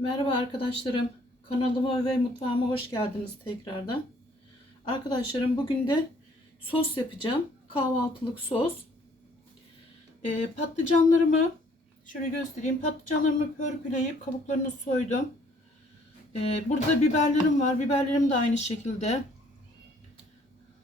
Merhaba arkadaşlarım. Kanalıma ve mutfağıma hoş geldiniz tekrardan. Arkadaşlarım bugün de sos yapacağım. Kahvaltılık sos. Ee, patlıcanlarımı şöyle göstereyim. Patlıcanlarımı pörpüleyip kabuklarını soydum. Ee, burada biberlerim var. Biberlerim de aynı şekilde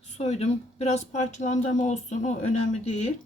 soydum. Biraz parçalandı ama olsun. O önemli değil.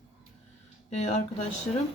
Ee, arkadaşlarım.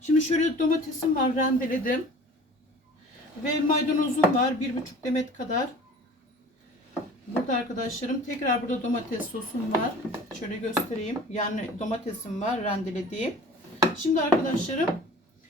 Şimdi şöyle domatesim var. Rendeledim. Ve maydanozum var. Bir buçuk demet kadar. Burada arkadaşlarım tekrar burada domates sosum var. Şöyle göstereyim. Yani domatesim var rendelediğim. Şimdi arkadaşlarım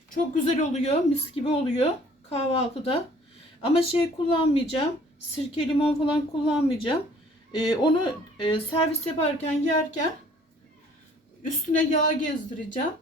çok güzel oluyor. Mis gibi oluyor kahvaltıda. Ama şey kullanmayacağım. Sirke limon falan kullanmayacağım. Ee, onu e, servis yaparken yerken üstüne yağ gezdireceğim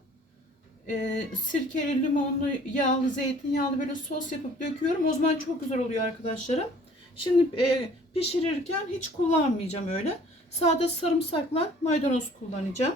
e, sirkeli, limonlu, yağlı, zeytinyağlı böyle sos yapıp döküyorum. O zaman çok güzel oluyor arkadaşlarım. Şimdi e, pişirirken hiç kullanmayacağım öyle. Sade sarımsakla maydanoz kullanacağım.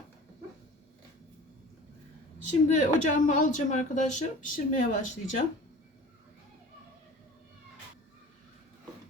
Şimdi ocağımı alacağım arkadaşlarım. Pişirmeye başlayacağım.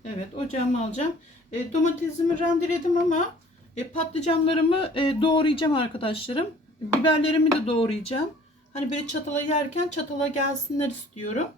Evet ocağımı alacağım. E, domatesimi rendeledim ama e, patlıcanlarımı e, doğrayacağım arkadaşlarım. Biberlerimi de doğrayacağım. Hani böyle çatala yerken çatala gelsinler istiyorum.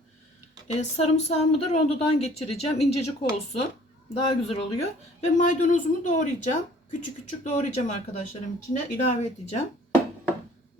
Ee, sarımsağımı da rondodan geçireceğim. incecik olsun. Daha güzel oluyor. Ve maydanozumu doğrayacağım. Küçük küçük doğrayacağım arkadaşlarım içine. ilave edeceğim.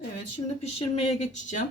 Evet şimdi pişirmeye geçeceğim.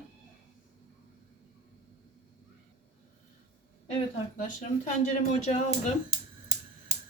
Evet arkadaşlarım tenceremi ocağa aldım.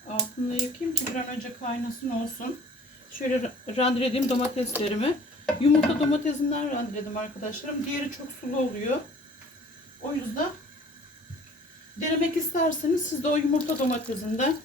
Altını yakayım ki bir an önce kaynasın olsun. Şöyle rendelediğim domateslerimi Yumurta domatesinden rendeledim arkadaşlarım. Diğeri çok sulu oluyor. O yüzden denemek isterseniz siz de o yumurta domatesinden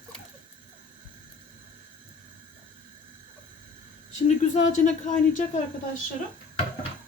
Şimdi güzelce kaynayacak arkadaşlarım.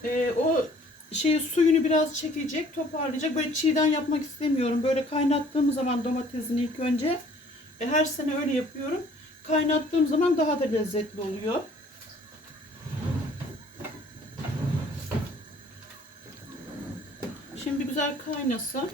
Ee, o şey suyunu biraz çekecek, toparlayacak. Böyle çiğden yapmak istemiyorum. Böyle kaynattığım zaman domatesini ilk önce e, her sene öyle yapıyorum. Kaynattığım zaman daha da lezzetli oluyor. Şimdi güzel kaynasın.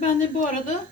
Ben de bu arada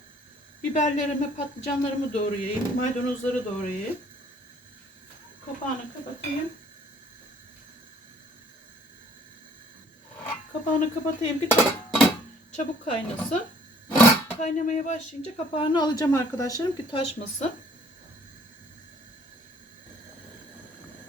biberlerimi, patlıcanlarımı doğrayayım. Maydanozları doğrayayım. Kapağını kapatayım. Kapağını kapatayım ki çabuk kaynasın. Kaynamaya başlayınca kapağını alacağım arkadaşlarım ki taşmasın.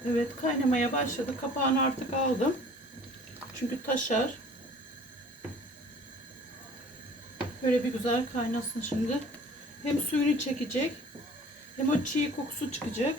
Evet kaynamaya başladı. Kapağını artık aldım. Çünkü taşar. Böyle bir güzel kaynasın şimdi. Hem suyunu çekecek. Hem o çiğ kokusu çıkacak.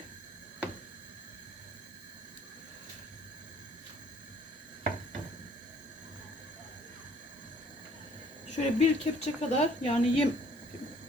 Şöyle bir kepçe kadar yani yem,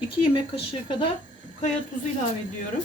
iki yemek kaşığı kadar kaya tuzu ilave ediyorum.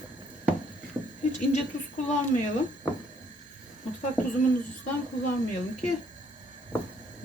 Hiç ince tuz kullanmayalım. Mutfak tuzumuzdan kullanmayalım ki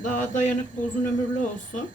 daha dayanıklı uzun ömürlü olsun.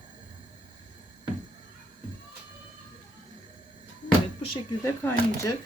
Evet bu şekilde kaynayacak.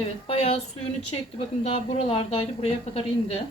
Evet bayağı suyunu çekti. Bakın daha buralardaydı. Buraya kadar indi.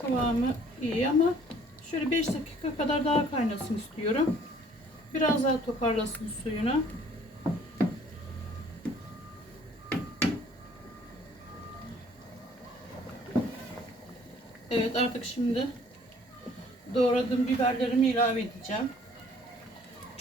Kıvamı iyi ama şöyle 5 dakika kadar daha kaynasın istiyorum. Biraz daha toparlasın suyunu. Evet artık şimdi doğradığım biberlerimi ilave edeceğim.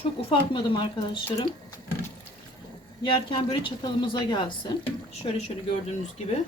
Çok ufaltmadım arkadaşlarım. Yerken böyle çatalımıza gelsin. Şöyle şöyle gördüğünüz gibi.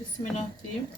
Bismillah diyeyim.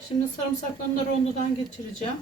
Şimdi sarımsaklarını da rondodan geçireceğim.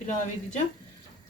ilave edeceğim.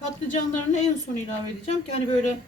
Patlıcanlarını en son ilave edeceğim ki hani böyle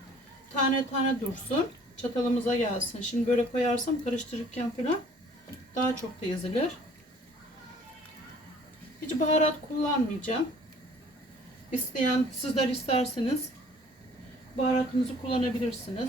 tane tane dursun. Çatalımıza gelsin. Şimdi böyle koyarsam karıştırırken falan daha çok da ezilir. Hiç baharat kullanmayacağım. İsteyen sizler isterseniz baharatınızı kullanabilirsiniz.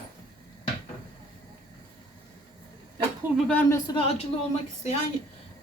Ya pul biber mesela acılı olmak isteyen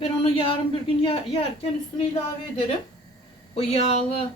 ben onu yarın bir gün yer- yerken üstüne ilave ederim. O yağlı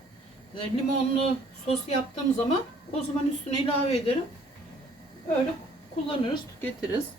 e, limonlu sos yaptığım zaman o zaman üstüne ilave ederim. Öyle kullanırız, tüketiriz.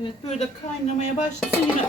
Evet böyle kaynamaya başlasın yine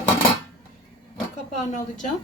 kapağını alacağım.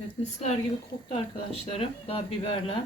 Evet misler gibi koktu arkadaşlarım. Daha biberler.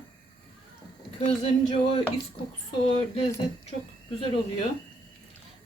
Közlenince o is kokusu, o lezzet çok güzel oluyor.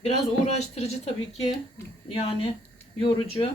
Biraz uğraştırıcı tabii ki. Yani yorucu.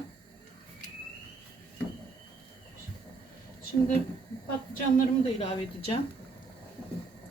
Şimdi patlıcanlarımı da ilave edeceğim.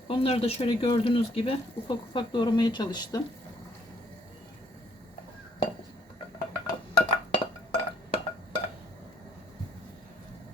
Onları da şöyle gördüğünüz gibi ufak ufak doğramaya çalıştım.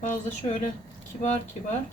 Fazla şöyle kibar kibar.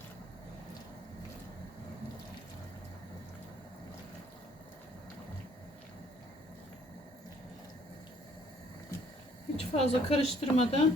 Hiç fazla karıştırmadan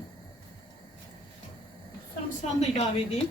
sarımsağını da ilave edeyim.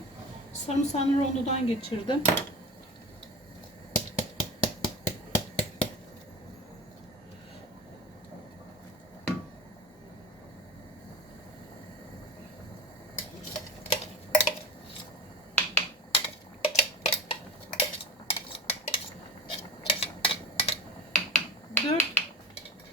Sarımsağını rondodan geçirdim.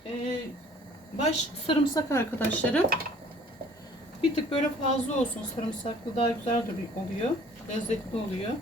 E, baş sarımsak arkadaşlarım. Bir tık böyle fazla olsun sarımsaklı daha güzel oluyor. Lezzetli oluyor.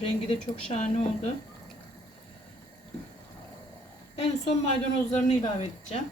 Rengi de çok şahane oldu. En son maydanozlarını ilave edeceğim.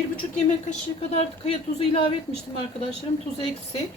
Bir buçuk yemek kaşığı kadar kaya tuzu ilave etmiştim arkadaşlarım. Tuzu eksik.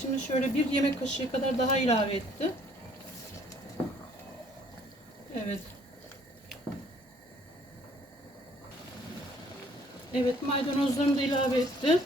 Şimdi şöyle bir yemek kaşığı kadar daha ilave etti. Evet. Evet maydanozlarını da ilave etti.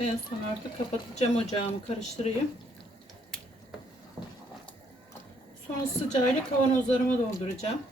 En son artık kapatacağım ocağımı karıştırayım. Sonra sıcağıyla kavanozlarıma dolduracağım.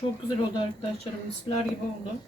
Çok güzel oldu arkadaşlarım. Misler gibi oldu.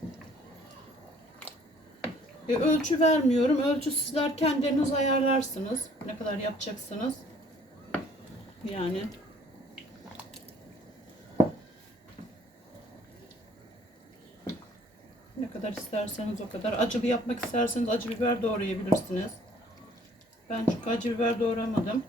E, ölçü vermiyorum. Ölçü sizler kendiniz ayarlarsınız. Ne kadar yapacaksınız. Yani. Ne kadar isterseniz o kadar. Acılı yapmak isterseniz acı biber doğrayabilirsiniz. Ben çok acı biber doğramadım.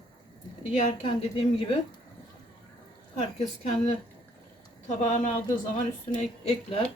Yerken dediğim gibi herkes kendi tabağını aldığı zaman üstüne ek- ekler.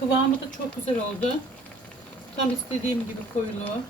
Kıvamı da çok güzel oldu. Tam istediğim gibi koyuluğu.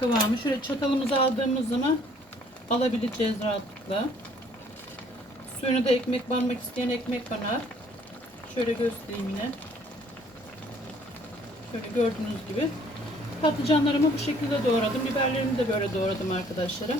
Kıvamı şöyle çatalımızı aldığımız zaman alabileceğiz rahatlıkla. Suyunu da ekmek banmak isteyen ekmek banar. Şöyle göstereyim yine. Şöyle gördüğünüz gibi. Patlıcanlarımı bu şekilde doğradım. Biberlerimi de böyle doğradım arkadaşlarım.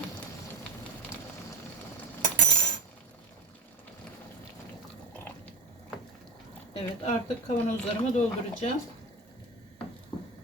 Evet artık kavanozlarımı dolduracağım.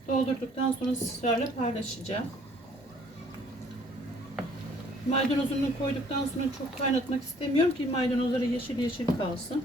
Doldurduktan sonra sizlerle paylaşacağım. Maydanozunu koyduktan sonra çok kaynatmak istemiyorum ki maydanozları yeşil yeşil kalsın.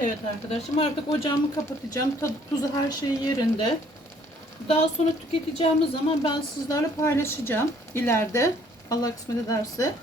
Evet arkadaşım artık ocağımı kapatacağım. Tadı tuzu her şey yerinde. Daha sonra tüketeceğimiz zaman ben sizlerle paylaşacağım ileride. Allah kısmet ederse.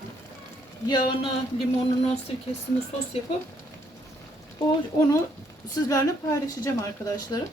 Yağını, limonunu, sirkesini sos yapıp o, onu sizlerle paylaşacağım arkadaşlarım.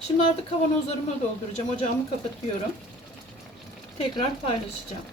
Şimdi artık kavanozlarımı dolduracağım. Ocağımı kapatıyorum. Tekrar paylaşacağım.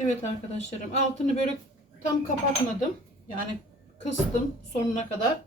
Evet arkadaşlarım altını böyle tam kapatmadım. Yani kıstım sonuna kadar.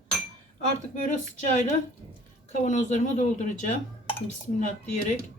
Artık böyle sıcağıyla kavanozlarıma dolduracağım. Bismillah diyerek.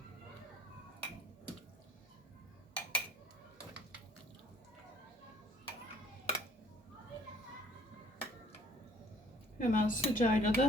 Hemen sıcağıyla da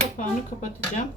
kapağını kapatacağım.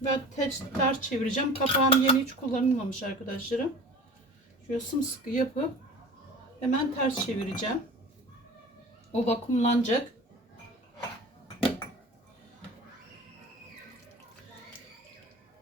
Ben ters, çevireceğim. Kapağım yeni hiç kullanılmamış arkadaşlarım. Şöyle sımsıkı yapıp hemen ters çevireceğim. O vakumlanacak.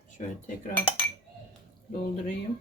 Şöyle tekrar doldurayım.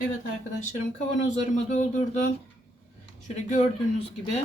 Evet arkadaşlarım kavanozlarıma doldurdum. Şöyle gördüğünüz gibi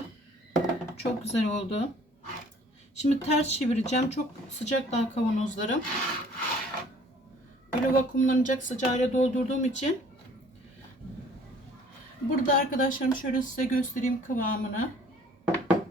çok güzel oldu. Şimdi ters çevireceğim. Çok sıcak daha kavanozlarım. Böyle vakumlanacak sıcağıyla doldurduğum için. Burada arkadaşlarım şöyle size göstereyim kıvamını.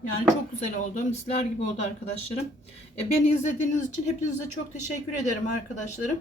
Yani çok güzel oldu. Misler gibi oldu arkadaşlarım. E, beni izlediğiniz için hepinize çok teşekkür ederim arkadaşlarım.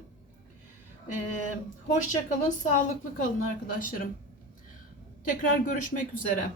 Ee, hoşça kalın, sağlıklı kalın arkadaşlarım. Tekrar görüşmek üzere.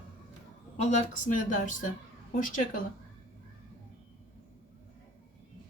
Allah kısmet ederse. Hoşça kalın.